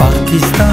पाकिस्तान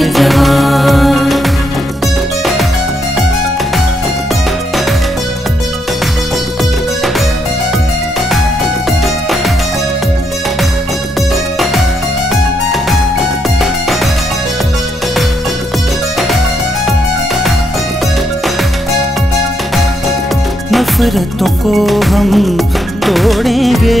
नफरतों को हम तोड़ेंगे,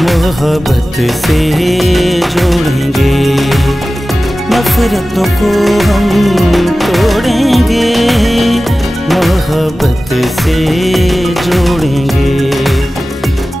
मोहब्बत से जोड़ेंगे। नफरतों को हम तोड़ेंगे, मोहब्बत से जोड़ेंगे।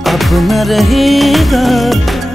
अब न रहेगा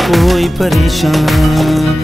कोई परेशान।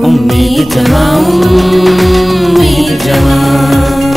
उम्मीद जवान उम्मीद जवान।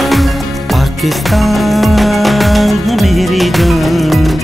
पाकिस्तान है मेरी जान।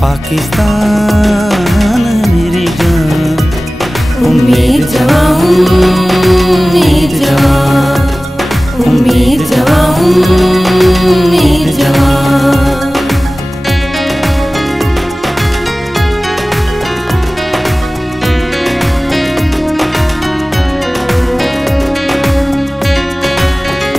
पाकिस्तान है मेरी जान। उम्मीद जवान उम्मीद जवान। उम्मीद जवान।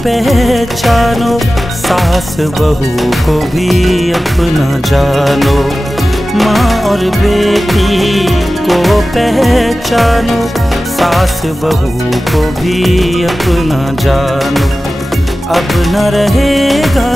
पहचानो सास बहू को भी अपना जानो। माँ और बेटी को पहचानो सास बहू को भी अपना जानो। अब न रहेगा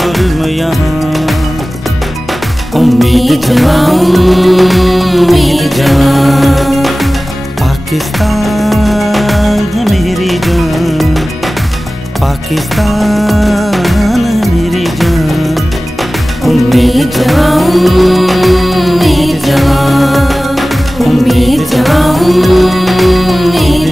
जुल्म यहाँ। उम्मीद जवान उम्मीद जवान पाकिस्तान पाकिस्तान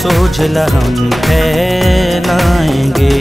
सोझला हम फैलाएँगे।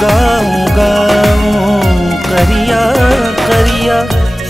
गाँव गाँव करिया करिया,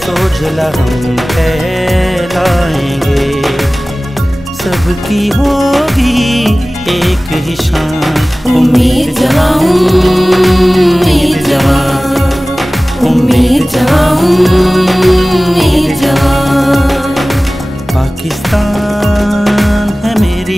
सोझला हम फैलाएँगे। सबकी होगी एक ही शान, उम्मीद जवान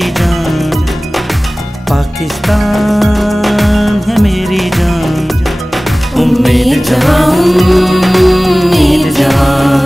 मेरी जान। पाकिस्तान है मेरी जान। उम्मीद उम्मीद जवान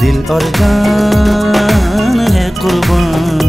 दिल और जान है कुर्बान।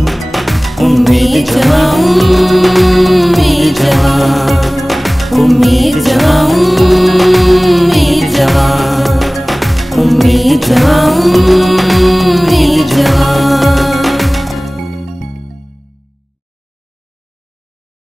उम्मीद उम्मीद जवान उम्मीद उम्मीद जवान उम्मीद उम्मीद